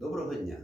Доброго дня!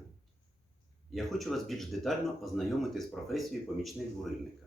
Я хочу вас більш детально ознайомити з професією помічник бурильника.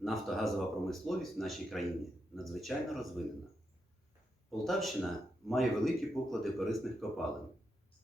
Нафтогазова промисловість в нашій країні надзвичайно розвинена. Полтавщина має великі поклади корисних копалин.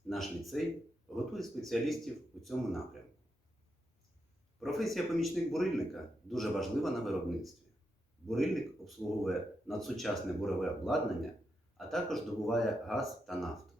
Наш ліцей готує спеціалістів у цьому напрямку. Професія помічник бурильника дуже важлива на виробництві. Бурильник обслуговує надсучасне бурове обладнання, а також добуває газ та нафту.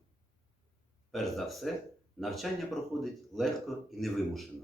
Перш за все, навчання проходить легко і невимушено.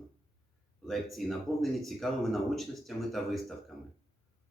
Лекції наповнені цікавими наочностями та виставками.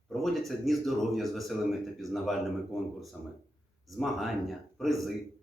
Проводяться дні здоров'я з веселими та пізнавальними конкурсами, змагання, призи.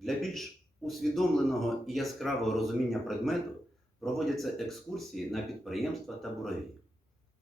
Для більш усвідомленого і яскравого розуміння предмету проводяться екскурсії на підприємства та бурові,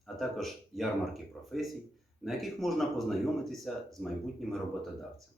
а також ярмарки професій, на яких можна познайомитися з майбутніми роботодавцями.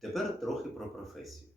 Тепер трохи про професію.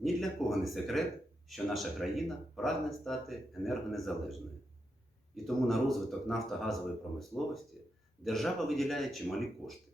Ні для кого не секрет, що наша країна прагне стати енергонезалежною. І тому на розвиток нафтогазової промисловості держава виділяє чималі кошти.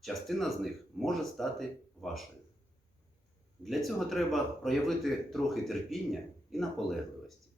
Частина з них може стати вашою. Для цього треба проявити трохи терпіння і наполегливості.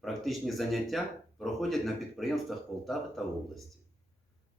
Практичні заняття проходять на підприємствах Полтави та області.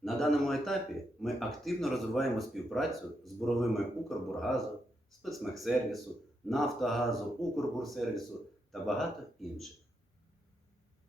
На даному етапі ми активно розвиваємо співпрацю з буровими Укрбургазу, спецмехсервісу, Нафтогазу, Укрбурсервісу та багато інших.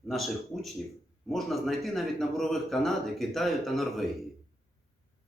Наших учнів можна знайти навіть на бурових Канади, Китаю та Норвегії.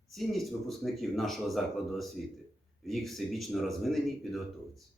Цінність випускників нашого закладу освіти в їх всебічно розвиненій підготовці.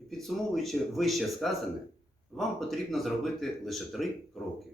І підсумовуючи вище сказане, вам потрібно зробити лише три кроки.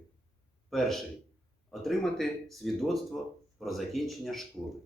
Перший отримати свідоцтво про закінчення школи.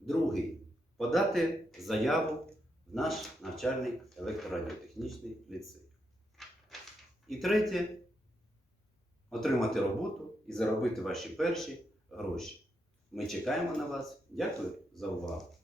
Другий подати заяву в наш навчальний електрорадіотехнічний ліцей. І третє отримати роботу і заробити ваші перші гроші. Ми чекаємо на вас. Дякую за увагу.